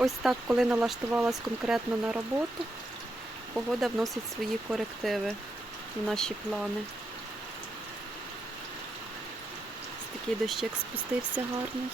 Ось так, коли налаштувалась конкретно на роботу, погода вносить свої корективи в наші плани. Ось такий дощик спустився гарний.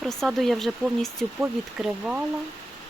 Розсаду я вже повністю повідкривала.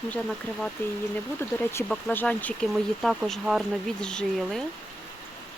Вже накривати її не буду. До речі, баклажанчики мої також гарно віджили.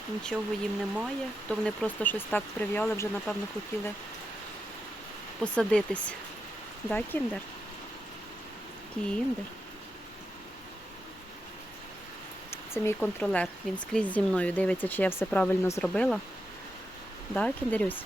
Нічого їм немає. То вони просто щось так прив'яли, вже, напевно, хотіли посадитись. Да, Кіндер? Кіндер. Це мій контролер. Він скрізь зі мною дивиться, чи я все правильно зробила. Да, Кіндерюсь?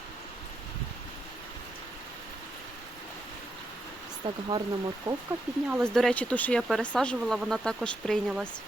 Так гарно морковка піднялась. До речі, ту, що я пересаджувала, вона також прийнялась.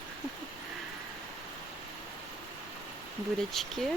Бурячки.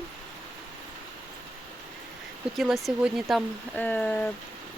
Хотіла сьогодні там е,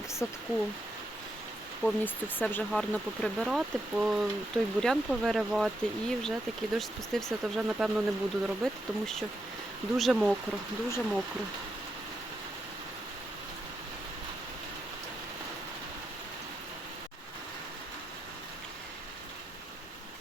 в садку повністю все вже гарно поприбирати, по той бурян повиривати, і вже такий дощ спустився, то вже напевно не буду робити, тому що дуже мокро, дуже мокро.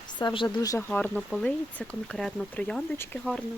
Все вже дуже гарно полиється, конкретно трояндочки гарно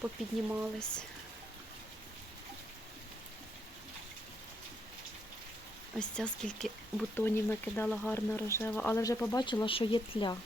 попіднімались. Ось ця скільки бутонів накидала гарна рожева, але вже побачила, що є тля.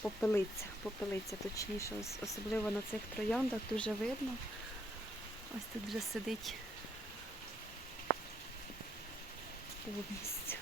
Попелиця, попелиця точніше, особливо на цих трояндах дуже видно. Ось тут вже сидить повністю.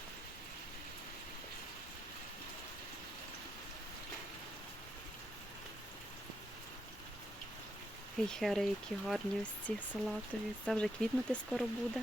Гейхери, які гарні ось ці салатові. Це вже квітнути скоро буде.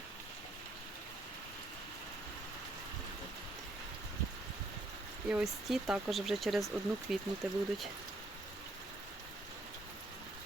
І ось ті також вже через одну квітнути будуть.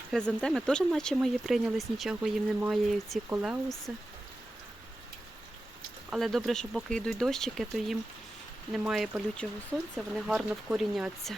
Хризантеми теж наче мої прийнялись, нічого їм немає, і ці колеуси. Але добре, що поки йдуть дощики, то їм немає палючого сонця, вони гарно вкоріняться.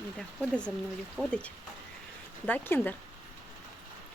Іде, ходить за мною, ходить. Да, Кіндер?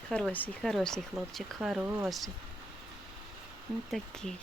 Хороший, хороший хлопчик, хороший. Ось такий.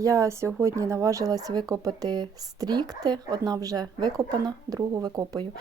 Я сьогодні наважилась викопати стрікти. Одна вже викопана, другу викопаю.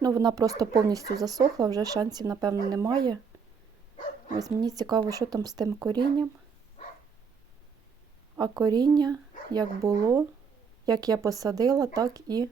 Ну, вона просто повністю засохла, вже шансів, напевно, немає. Ось мені цікаво, що там з тим корінням. А коріння, як було, як я посадила, так і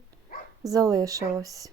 залишилось.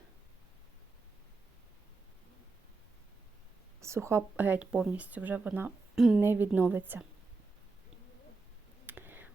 Суха геть повністю вже вона не відновиться.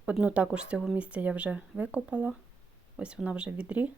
Одну також з цього місця я вже викопала. Ось вона вже в відрі.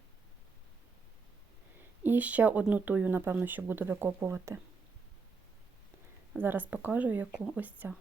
І ще одну тую, напевно, що буду викопувати. Зараз покажу, яку ось ця.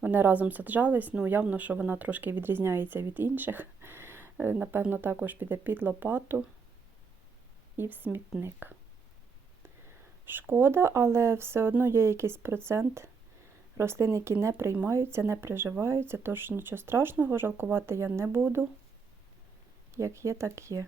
Вони разом саджались, ну явно, що вона трошки відрізняється від інших. Е, Напевно, також піде під лопату і в смітник. Шкода, але все одно є якийсь процент рослин, які не приймаються, не приживаються, тож нічого страшного, жалкувати я не буду. Як є, так є.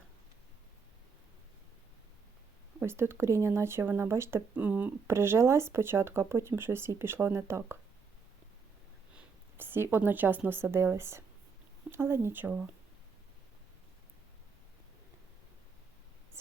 Ось тут коріння, наче вона, бачите, прижилась спочатку, а потім щось їй пішло не так. Всі одночасно садились, але нічого.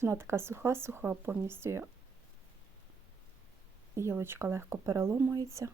Вона така суха-суха, повністю гілочка легко переломується.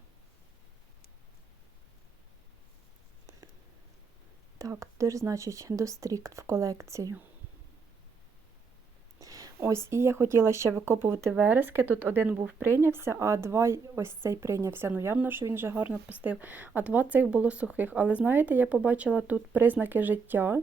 Так, де ж, значить, до стрікт в колекцію. Ось, і я хотіла ще викопувати верески. Тут один був прийнявся, а два ось цей прийнявся. Ну, явно, що він вже гарно пустив. А два цих було сухих. Але знаєте, я побачила тут признаки життя.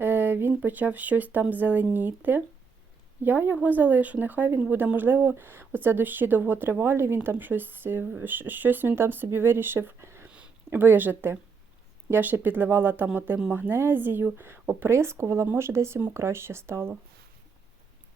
Е, він почав щось там зеленіти. Я його залишу, нехай він буде. Можливо, оце дощі довготривалі, він там щось, е, щось він там собі вирішив вижити. Я ще підливала там отим магнезію, оприскувала, може, десь йому краще стало.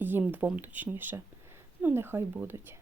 Їм двом точніше. Ну, нехай будуть.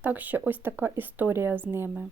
Так що ось така історія з ними.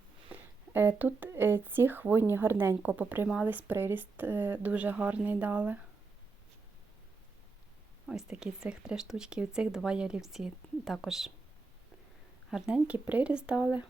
Е, Тут е, ці хвойні гарненько поприймались, приріст дуже гарний дали. Ось такі цих три штучки, і цих два ялівці також гарненькі приріз дали.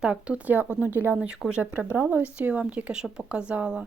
Так, тут я одну діляночку вже прибрала, ось цю я вам тільки що показала.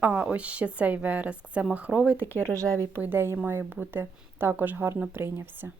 А, ось ще цей вереск. Це махровий, такий рожевий, по ідеї, має бути. Також гарно прийнявся.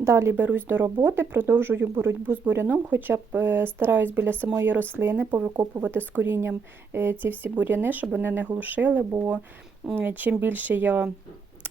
Далі берусь до роботи, продовжую боротьбу з буряном, хоча б е, стараюсь біля самої рослини повикопувати з корінням е, ці всі буряни, щоб вони не глушили, бо чим більше я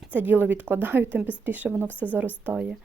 це діло відкладаю, тим швидше воно все заростає.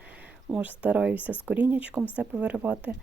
Може, стараюся з коріннячком все повиривати,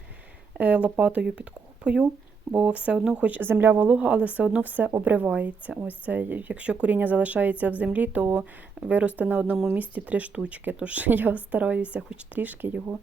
е, лопатою підкопую, бо все одно, хоч земля волога, але все одно все обривається. Ось якщо коріння залишається в землі, то виросте на одному місці три штучки. Тож я стараюся хоч трішки його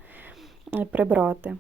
е, прибрати.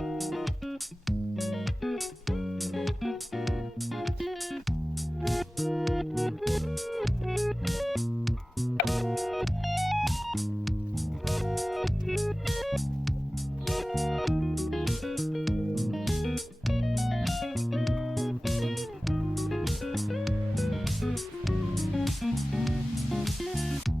Yeah.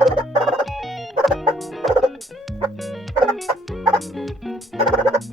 Thank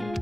you.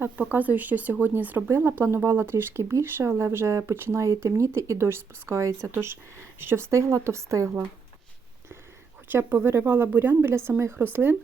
Так, показую, що сьогодні зробила. Планувала трішки більше, але вже починає темніти і дощ спускається. Тож, що встигла, то встигла. Хоча б повиривала бурян біля самих рослин,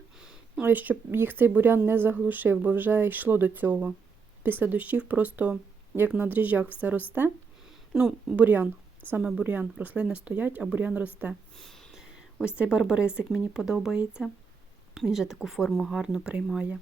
е, щоб їх цей бурян не заглушив, бо вже йшло до цього. Після дощів просто як на дріжджах все росте. Ну, бурян, саме бурян. Рослини стоять, а бурян росте. Ось цей барбарисик мені подобається. Він же таку форму гарно приймає.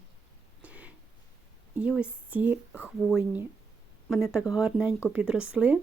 І ось ці хвойні. Вони так гарненько підросли,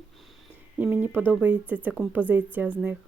і мені подобається ця композиція з них.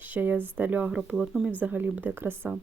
Ще я зстелю агрополотном і взагалі буде краса.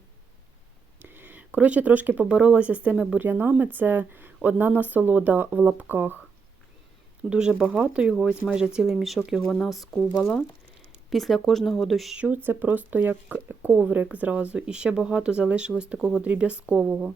Коротше, трошки поборолася з цими бур'янами. Це одна насолода в лапках. Дуже багато його, ось майже цілий мішок його наскубала. Після кожного дощу це просто як коврик зразу. І ще багато залишилось такого дріб'язкового.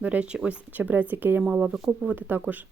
До речі, ось чебрець, який я мала викопувати, також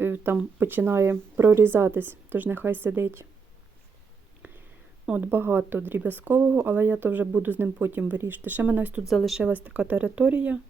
е, там починає прорізатись, тож нехай сидить. От багато дріб'язкового, але я то вже буду з ним потім вирішити. Ще в мене ось тут залишилась така територія.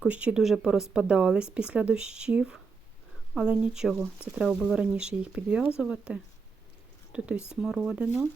Кущі дуже порозпадались після дощів, але нічого, це треба було раніше їх підв'язувати. Тут ось смородина.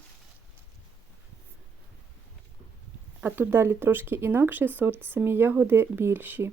А тут далі трошки інакший сорт, самі ягоди більші.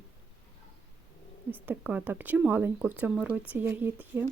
Ось така, так, чималенько в цьому році ягід є.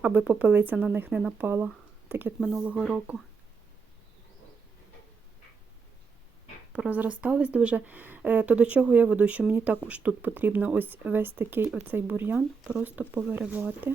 Аби попелиця на них не напала, так як минулого року. порозростались дуже. Е, То до чого я веду? Що мені також тут потрібно ось весь такий оцей бур'ян просто повиривати.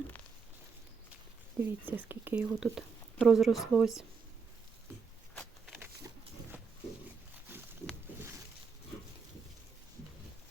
Дивіться, скільки його тут розрослось.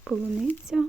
Полуниця.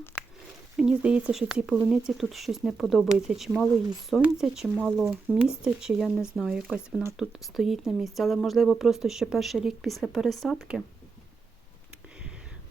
Мені здається, що цій полуниці тут щось не подобається. Чи мало їй сонця, чи мало місця, чи я не знаю, якась вона тут стоїть на місці. Але можливо просто ще перший рік після пересадки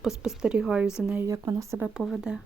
поспостерігаю за нею, як вона себе поведе.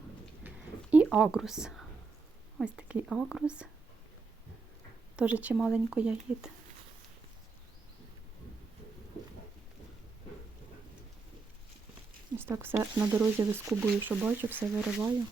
І агрус. Ось такий агрус. Теж чималенько ягід. Ось так все на дорозі вискубую, що бачу, все вириваю.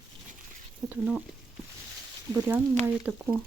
От воно бур'ян має таку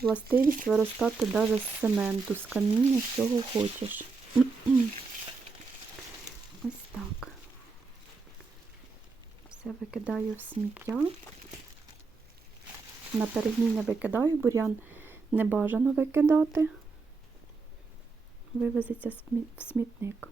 властивість виростати навіть з цементу, з каміння, з чого хочеш. Ось так. Все викидаю в сміття. На перегній не викидаю, бур'ян не бажано викидати. Вивезеться в смітник.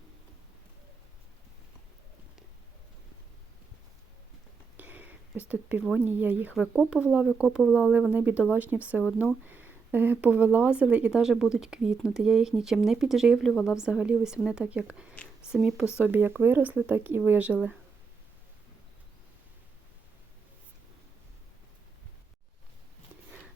Ось тут півоні, я їх викопувала, викопувала, але вони бідолашні все одно е, повилазили і навіть будуть квітнути. Я їх нічим не підживлювала. Взагалі, ось вони так як самі по собі як виросли, так і вижили.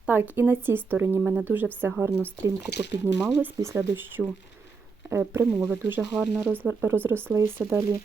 Так, і на цій стороні мене дуже все гарно стрімко попіднімалось після дощу. Е, Примули дуже гарно розрослися. Далі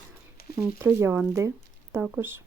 троянди також.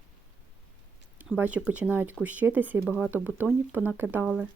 Бачу, починають кущитися і багато бутонів понакидали.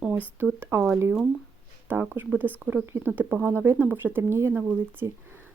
Ось тут аліум. Також буде скоро квітнути. Погано видно, бо вже темніє на вулиці.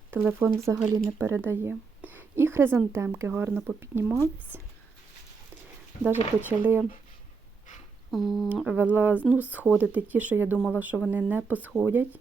Телефон взагалі не передає. І хризантемки гарно попіднімались. Навіть почали ну, сходити ті, що я думала, що вони не посходять.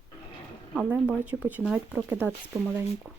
Але бачу, починають прокидатись помаленьку.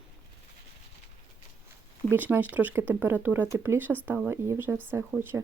Більш-менш трошки температура тепліша стала і вже все хоче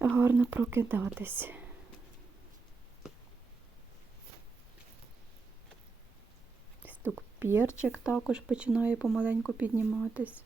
гарно прокидатись. Стук перчик також починає помаленьку підніматись.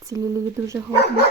Ці лілії дуже гарні.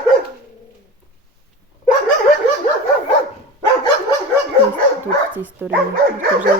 Тут в цій стороні. Ось вже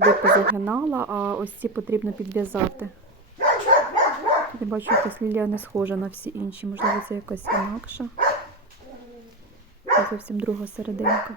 туди позагинала, а ось ці потрібно підв'язати. Я бачу, якась лілія не схожа на всі інші. Можливо, це якась інакша. Це зовсім друга серединка.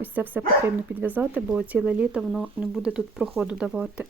Ось це все потрібно підв'язати, бо ціле літо воно не буде тут проходу давати.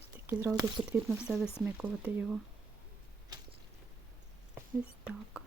Ось тільки зразу потрібно все висмикувати його. Ось так.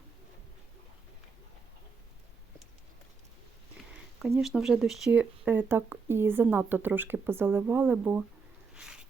Звісно, вже дощі е, так і занадто трошки позаливали, бо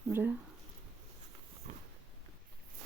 вже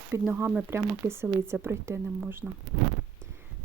під ногами прямо киселиця пройти не можна.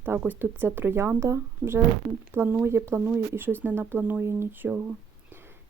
Так, ось тут ця троянда вже планує, планує і щось не напланує нічого.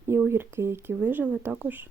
І огірки, які вижили, також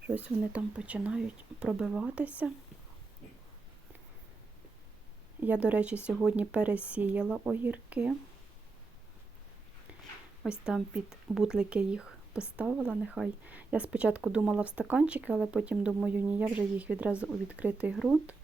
щось вони там починають пробиватися. Я, до речі, сьогодні пересіяла огірки. Ось там під бутлики їх поставила, нехай. Я спочатку думала в стаканчики, але потім думаю, ні, я вже їх відразу у відкритий ґрунт.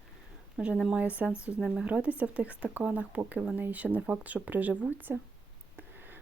Вже немає сенсу з ними гратися в тих стаканах, поки вони ще не факт, що приживуться.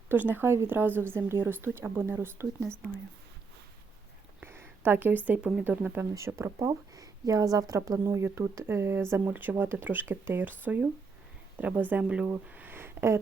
Тож нехай відразу в землі ростуть або не ростуть, не знаю. Так, і ось цей помідор, напевно, що пропав. Я завтра планую тут е, замульчувати трошки тирсою. Треба землю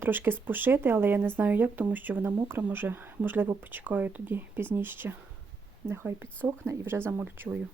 трошки спушити, але я не знаю як, тому що вона мокра, може, можливо, почекаю тоді пізніше. Нехай підсохне і вже замульчую.